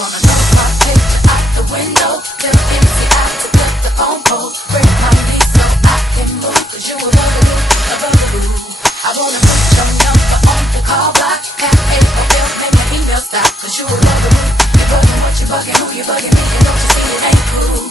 wanna know my picture out the window. Little empty out to cut the phone pole. Break my knees so I can move. Cause you a bugaboo, a bugaboo. I wanna put your number on the call block. Have AOL, make my email stop. Cause you a bugaboo. You bugging what you bugging, who you bugging me. And don't you see it ain't cool.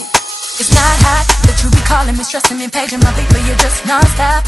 It's not hot that you be calling me, stressing me, paging my beat, you're just non-stop.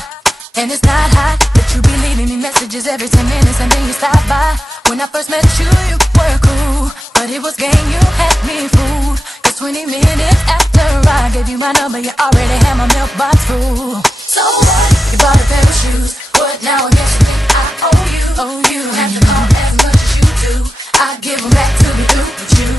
And it's not hot that you be leaving me messages every 10 minutes and then you stop by. When I first met you, you were cool, but it was game, you had me fooled. Cause 20 minutes after I gave you my number, you already had my mailbox full. So what? You bought a pair of shoes, what now? I guess you think I owe you. Owe you. Have to call as much as you do. I give them back to be through with you.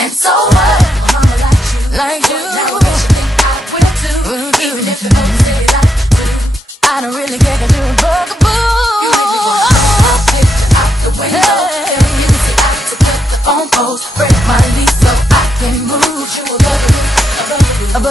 And so what?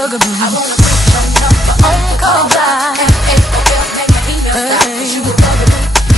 I wanna put your number on call my stop. Cause you.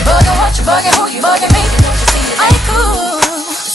Bugging what you bugging, who you bugging me? You Ain't cool.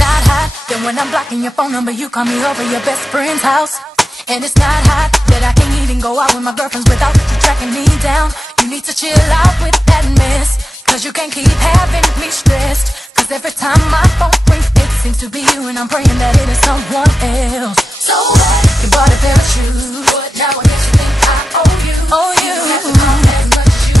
Not hot. Then when I'm blocking your phone number, you call me over your best friend's house. And it's not hot that I can't even go out with my girlfriends without you tracking me down. You need to chill out with that mess. Cause you can't keep having me stressed. Cause every time my phone rings, it seems to be you. And I'm praying that it is someone else. So what? You bought a pair of shoes. What now? I guess you think I owe you. Oh, you. You have to as much as you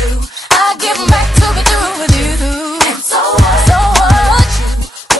do. I give them back to be through with you. And so what? So what?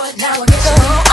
What now? I guess you think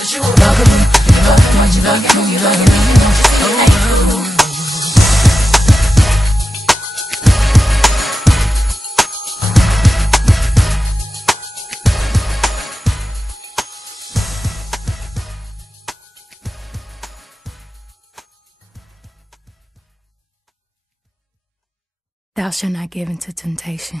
Thou shalt not give into temptation.